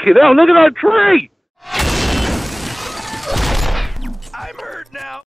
Look at that! Look at that tree! I'm hurt now.